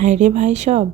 হায় রে ভাই সব।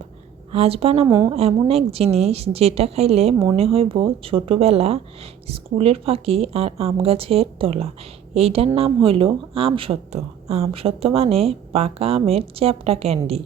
আজ বানামো এমন এক জিনিস যেটা খাইলে মনে হইব ছোটবেলা স্কুলের ফাঁকি আর আম গাছের তলা। এইটার নাম হইল আমসত্ত্ব আমসত্ত্ব মানে পাকা আমের চ্যাপটা ক্যান্ডি।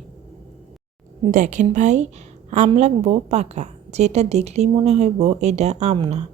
দেখেন ভাই, আম লাগবো পাকা। যেটা দেখলেই মনে হইব এটা আম না।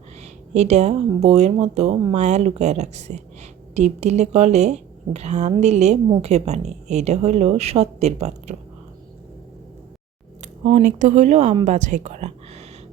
এটা বইয়ের মতো মায়া লুকায় রাখছে। টিপ দিলে কলে, ঘ্রাণ দিলে মুখে পানি। এইটা হইল সত্যের পাত্র। অনেক তো হইল আম বাছাই করা।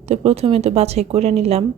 তো প্রথমে তো বাছাই করে নিলাম।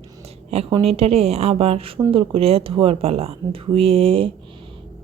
এখন এটারে আবার সুন্দর করে ধোয়ার পালা। ধুয়ে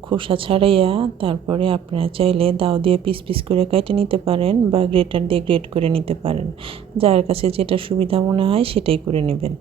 খোসা ছাড়াইয়া তারপরে আপনারা চাইলে দাও দিয়ে পিস পিস করে কেটে নিতে পারেন বা গ্রেটার দিয়ে গ্রেট করে নিতে পারেন। যার কাছে যেটা সুবিধা মনে হয় সেটাই করে নেবেন।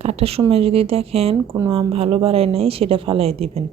কাটার সময় যদি দেখেন কোনো আম ভালো বাড়ায় নাই, সেটা ফালাই দিবেন।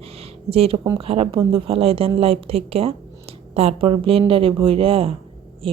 যে এরকম খারাপ বন্ধু ফালাই দেন লাইফ থেকে, তারপর ব্লেন্ডারে ভইরা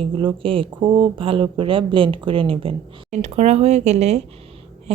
এগুলোকে খুব ভালো করে ব্লেন্ড করে নেবেন। ব্লেন্ড করা হয়ে গেলে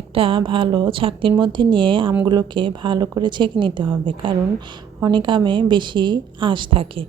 একটা ভালো ছাকনির মধ্যে নিয়ে আমগুলোকে ভালো করে ছেঁকে নিতে হবে, কারণ অনেক আমে বেশি আঁশ থাকে।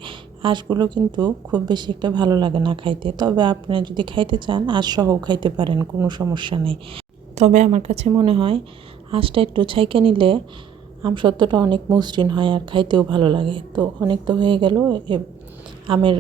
আঁশগুলো কিন্তু খুব বেশি একটা ভালো লাগে না খাইতে। তবে আপনারা যদি খাইতে চান, আঁশ সহও খাইতে পারেন, কোনো সমস্যা নেই। তবে আমার কাছে মনে হয়, আঁশটা একটু ছাইকে নিলে আমসত্ত্বটা অনেক মসৃণ হয় আর খাইতেও ভালো লাগে। তো অনেক তো হয়ে গেল আমের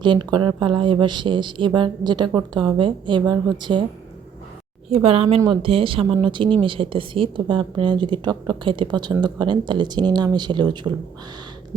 ব্লেন্ড করার পালা এবার শেষ। এবার যেটা করতে হবে, এবার হচ্ছে এবার আমের মধ্যে সামান্য চিনি মেশাইতেছি। তবে আপনারা যদি টক টক খাইতে পছন্দ করেন, তাহলে চিনি না মেশালেও চলবে।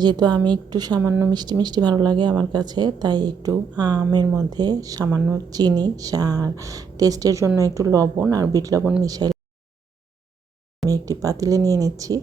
যেহেতু আমি একটু সামান্য মিষ্টি মিষ্টি ভালো লাগে আমার কাছে, তাই একটু আমের মধ্যে সামান্য চিনি, আর টেস্টের জন্য একটু লবণ আর বিট লবণ মিশাই আমি একটি পাতিলে নিয়ে নিচ্ছি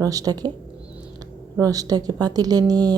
রসটাকে। রসটাকে পাতিলে নিয়ে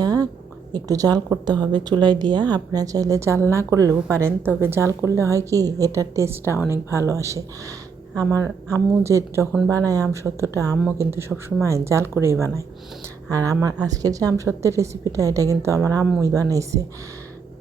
একটু জাল করতে হবে চুলায় দিয়া। আপনারা চাইলে জাল না করলেও পারেন, তবে জাল করলে হয় কি, এটার টেস্টটা অনেক ভালো আসে। আমার আম্মু যে যখন বানায় আমসত্ত্বটা আম্মু কিন্তু সবসময় জাল করেই বানায়। আর আমার আজকের যে আমসত্ত্বের রেসিপিটা এটা কিন্তু আমার আম্মুই বানাইছে।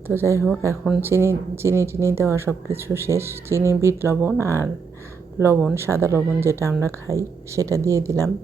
তো যাই হোক, এখন চিনি চিনি টিনি দেওয়া সব কিছু শেষ। চিনি, বিট, লবণ আর লবণ, সাদা লবণ যেটা আমরা খাই, সেটা দিয়ে দিলাম।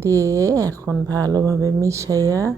দিয়ে এখন ভালোভাবে মিশাইয়া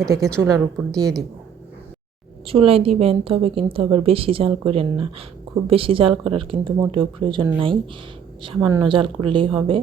এটাকে চুলার উপর দিয়ে দিব। চুলায় দিবেন, তবে কিন্তু আবার বেশি জাল করেন না। খুব বেশি জাল করার কিন্তু মোটেও প্রয়োজন নাই। সামান্য জাল করলেই হবে।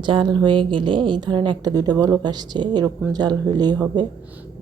জাল হয়ে গেলে এই ধরেন একটা, দুইটা বলক আসছে, এরকম জাল হইলেই হবে।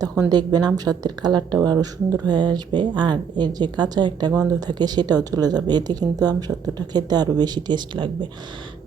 তখন দেখবেন আমসত্ত্বের কালারটাও আরও সুন্দর হয়ে আসবে আর এর যে কাঁচা একটা গন্ধ থাকে সেটাও চলে যাবে। এতে কিন্তু আমসত্ত্বটা খেতে আরও বেশি টেস্ট লাগবে।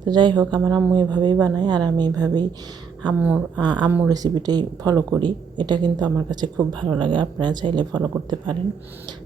তো যাই হোক, আমার আম্মু এভাবেই বানায় আর আমি এভাবেই আম্মুর আম্মুর রেসিপিটাই ফলো করি। এটা কিন্তু আমার কাছে খুব ভালো লাগে, আপনারা চাইলে ফলো করতে পারেন।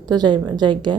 তো যাই জায়গা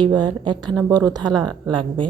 এইবার একখানা বড় থালা লাগবে।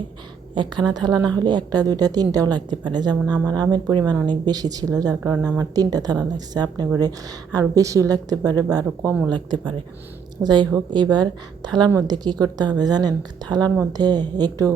একখানা থালা না হলে একটা, দুইটা, তিনটাও লাগতে পারে। যেমন আমার আমের পরিমাণ অনেক বেশি ছিল, যার কারণে আমার তিনটা থালা লাগছে। আপনি করে আরও বেশিও লাগতে পারে বা আরও কমও লাগতে পারে। যাই হোক এবার থালার মধ্যে কি করতে হবে জানেন? থালার মধ্যে একটু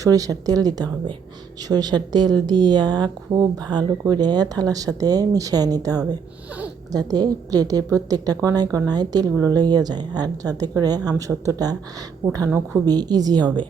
সরিষার তেল দিতে হবে। সরিষার তেল দিয়া খুব ভালো করে থালার সাথে মিশিয়ে নিতে হবে। যাতে প্লেটের প্রত্যেকটা কণায় কণায় তেলগুলো লেগে যায় আর যাতে করে আমসত্ত্বটা উঠানো খুবই ইজি হবে।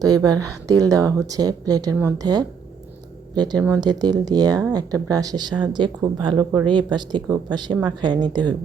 তো এবার তেল দেওয়া হচ্ছে প্লেটের মধ্যে। প্লেটের মধ্যে তেল দিয়া একটা ব্রাশের সাহায্যে খুব ভালো করে এপাশ থেকে ওপাশে মাখায় নিতে হইব।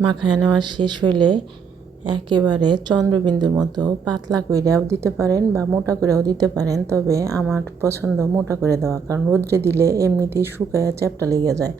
মাখায় নেওয়া শেষ হইলে একেবারে চন্দ্রবিন্দুর মতো পাতলা কইরাও দিতে পারেন বা মোটা করেও দিতে পারেন, তবে আমার পছন্দ মোটা করে দেওয়া। কারণ রোদ্রে দিলে এমনিতেই শুকায়া চ্যাপটা লেগে যায়,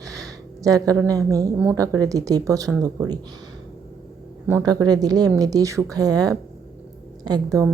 যার কারণে আমি মোটা করে দিতেই পছন্দ করি। মোটা করে দিলে এমনিতেই শুকায়া একদম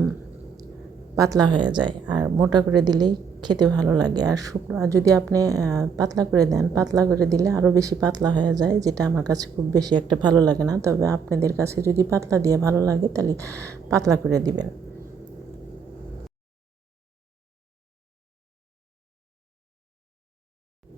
পাতলা হয়ে যায় আর মোটা করে দিলেই খেতে ভালো লাগে। আর শুকনো যদি আপনি পাতলা করে দেন, পাতলা করে দিলে আরও বেশি পাতলা হয়ে যায়, যেটা আমার কাছে খুব বেশি একটা ভালো লাগে না। তবে আপনাদের কাছে যদি পাতলা দিয়ে ভালো লাগে, তাহলে পাতলা করে দিবেন।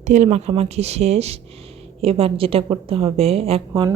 তেল মাখামাখি শেষ। এবার যেটা করতে হবে, এখন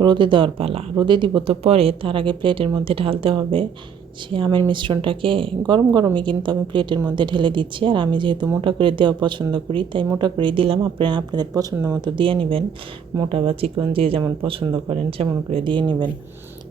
রোদে দেওয়ার পালা। রোদে দিব তো পরে, তার আগে প্লেটের মধ্যে ঢালতে হবে। সে আমের মিশ্রণটাকে গরম গরমই কিন্তু আমি প্লেটের মধ্যে ঢেলে দিচ্ছি। আর আমি যেহেতু মোটা করে দেওয়া পছন্দ করি, তাই মোটা করেই দিলাম। আপনারা আপনাদের পছন্দ মতো দিয়ে নেবেন। মোটা বা চিকন যে যেমন পছন্দ করেন, সেমন করে দিয়ে নেবেন।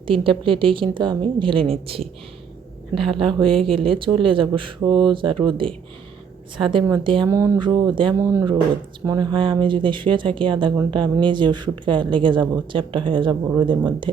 তিনটা প্লেটেই কিন্তু আমি ঢেলে নিচ্ছি। ঢালা হয়ে গেলে চলে যাব সোজা রোদে। ছাদের মধ্যে এমন রোদ এমন রোদ। মনে হয় আমি যদি শুয়ে থাকি আধা ঘণ্টা, আমি নিজেও শুটকায় লেগে যাব, চ্যাপটা হয়ে যাব রোদের মধ্যে।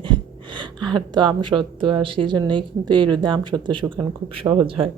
আর তো আমসত্ত্ব আর সেই জন্যই কিন্তু এই রোদে আমসত্ত্ব শুকানো খুব সহজ হয়।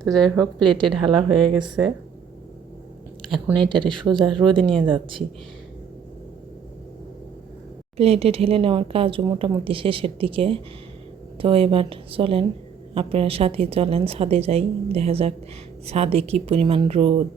তো যাই হোক, প্লেটে ঢালা হয়ে গেছে। এখন এটারে সোজা রোদে নিয়ে যাচ্ছি। প্লেটে ঢেলে নেওয়ার কাজও মোটামুটি শেষের দিকে। তো এবার চলেন, আপনারা সাথে চলেন, ছাদে যাই, দেখা যাক ছাদে কি পরিমাণ রোদ?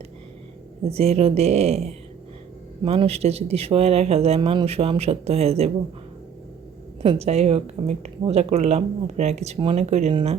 যে রোদে মানুষটা যদি শোয়া রাখা যায়, মানুষও আমসত্ত্ব হয়ে যাব। তো যাই হোক, আমি একটু মজা করলাম। আপনারা কিছু মনে করেন না।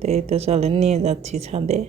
তো এই তো চলেন, নিয়ে যাচ্ছি ছাদে।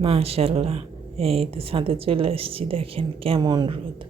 মাশাল্লাহ এই তো ছাদে চলে এসেছি দেখেন কেমন রোদ।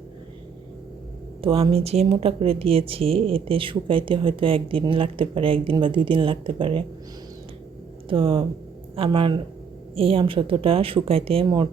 তো আমি যে মোটা করে দিয়েছি, এতে শুকাইতে হয়তো একদিন লাগতে পারে, একদিন বা দুই দিন লাগতে পারে। তো আমার এই আমসত্বটা শুকাইতে মোট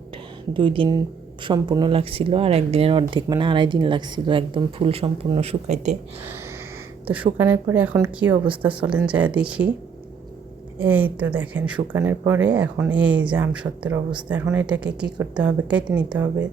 দুই দিন সম্পূর্ণ লাগছিল, আর একদিনের অর্ধেক মানে আড়াই দিন লাগছিল একদম ফুল সম্পূর্ণ শুকাইতে। তো শুকানোর পরে এখন কি অবস্থা চলেন যায় দেখি। এই তো দেখেন, শুকানোর পরে এখন এই যে আমসত্ত্বের অবস্থা, এখন এটাকে কি করতে হবে? কেটে নিতে হবে।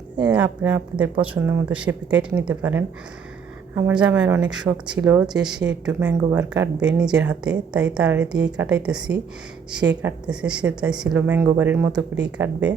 আপনারা আপনাদের পছন্দ মতো শেপে কেটে নিতে পারেন। আমার জামাইয়ের অনেক শখ ছিল যে সে একটু ম্যাঙ্গোবার কাটবে নিজের হাতে, তাই তার দিয়েই কাটাইতেছি। সে কাটতেছে, সে চাইছিল ম্যাঙ্গোবারের মতো করেই কাটবে।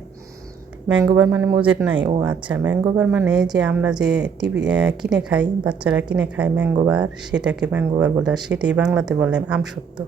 ম্যাঙ্গোবার মানে মোজের নাই। ও আচ্ছা ম্যাঙ্গোবার মানে যে আমরা যে টিভি কিনে খাই, বাচ্চারা কিনে খায় ম্যাঙ্গোবার সেটাকে ম্যাঙ্গোবার বলে, আর সেটাই বাংলাতে বলে আমসত্ত্ব।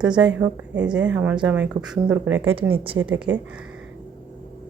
তো যাই হোক, এই যে আমার জামাই খুব সুন্দর করে কেটে নিচ্ছে এটাকে।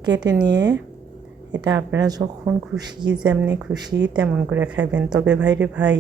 কেটে নিয়ে এটা আপনারা যখন খুশি, যেমনি খুশি তেমন করে খাইবেন। তবে ভাই রে ভাই,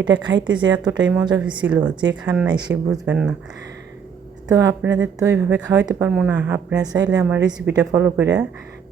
এটা খাইতে যে এতটাই মজা হয়েছিল যে খান নাই সে বুঝবেন না। তো আপনাদের তো এইভাবে খাওয়াইতে পারব না। আপনারা চাইলে আমার রেসিপিটা ফলো করে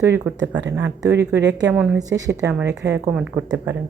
তৈরি করতে পারেন। আর তৈরি করে কেমন হয়েছে সেটা আমার এখানে কমেন্ট করতে পারেন।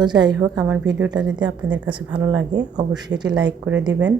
তো যাই হোক, আমার ভিডিওটা যদি আপনাদের কাছে ভালো লাগে, অবশ্যই এটি লাইক করে দিবেন,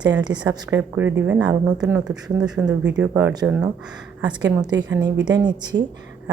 চ্যানেলটি সাবস্ক্রাইব করে দিবেন, আরও নতুন নতুন, সুন্দর সুন্দর ভিডিও পাওয়ার জন্য। আজকের মতো এখানেই বিদায় নিচ্ছি।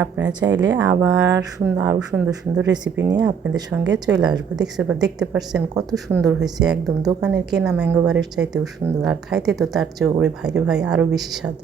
আপনারা চাইলে আবার সুন্দর আরও সুন্দর সুন্দর রেসিপি নিয়ে আপনাদের সঙ্গে চলে আসব। দেখতে দেখতে পাচ্ছেন কত সুন্দর হয়েছে। একদম দোকানের কেনা ম্যাঙ্গোবারের চাইতেও সুন্দর। আর খাইতে তো তার চেয়েও, ওরে ভাইরে ভাই, আরও বেশি স্বাদ।